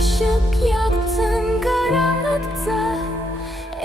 Işık yaktın karanlıkta.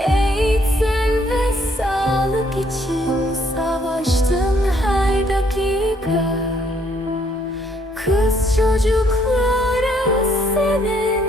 Eğitim ve sağlık için Savaştın her dakika. Kız çocukları senin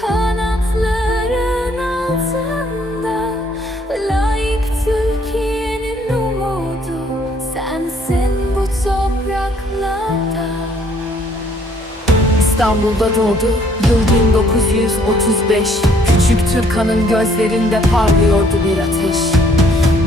Kanatların altında İstanbul'da doğdu yıl 1935 Küçük Türkan'ın gözlerinde parlıyordu bir ateş.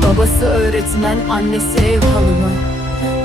Babası öğretmen, annesi ev hanımı.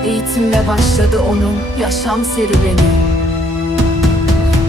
Eğitimle başladı onun yaşam serüveni.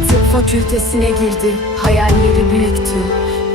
Tıp fakültesine girdi, hayalleri büyüktü.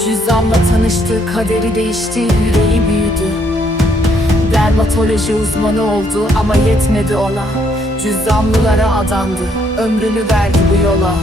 Cüzdanla tanıştı, kaderi değişti, yüreği büyüdü Dermatoloji uzmanı oldu ama yetmedi ona. Cüzdanlılara adandı, ömrünü verdi bu yola.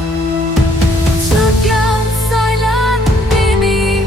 Türkan saylan beni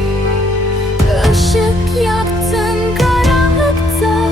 Işık yaktın karanlıkta.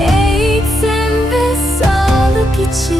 Eğitim ve sağlık için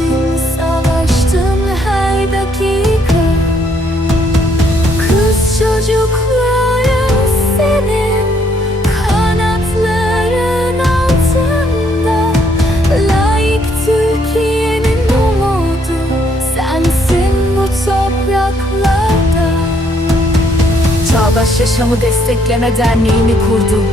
Çağdaş Yaşamı Destekleme Derneği'ni kurdu.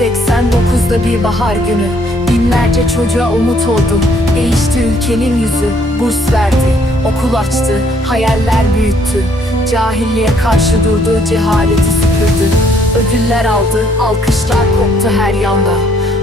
89'da bir bahar günü. Binlerce çocuğa umut oldu. Değişti ülkenin yüzü. Burs verdi, okul açtı. Hayaller büyüttü. Cahilliğe karşı durdu, cehaleti süpürdü. Ödüller aldı, alkışlar koptu her yanda.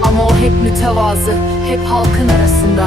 Ama o hep mütevazı, hep halkın arasında.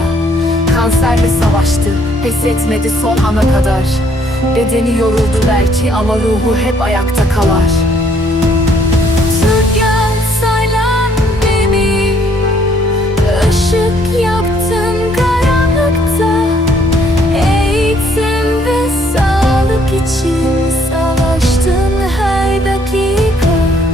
Kanserle savaştı, pes etmedi son ana kadar Bedeni yoruldu belki ama ruhu hep ayakta kalar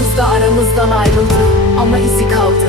2009'da aramızdan ayrıldı. Ama izi kaldı.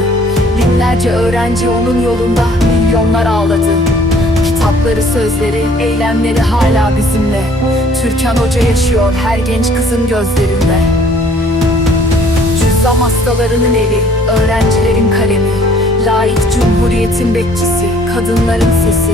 Binlerce öğrenci onun yolunda. Milyonlar ağladı. Kitapları, sözleri, eylemleri hala bizimle. Türkan Hoca yaşıyor her genç kızın gözlerinde. Cüzzam hastalarının eli, öğrencilerin kalemi. Layık cumhuriyetin bekçisi, kadınların sesi.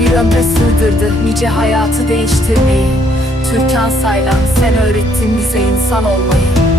Bir ömre sığdırdı nice hayatı değiştirmeyi. Türkan Saylan sen öğrettin bize insan olmayı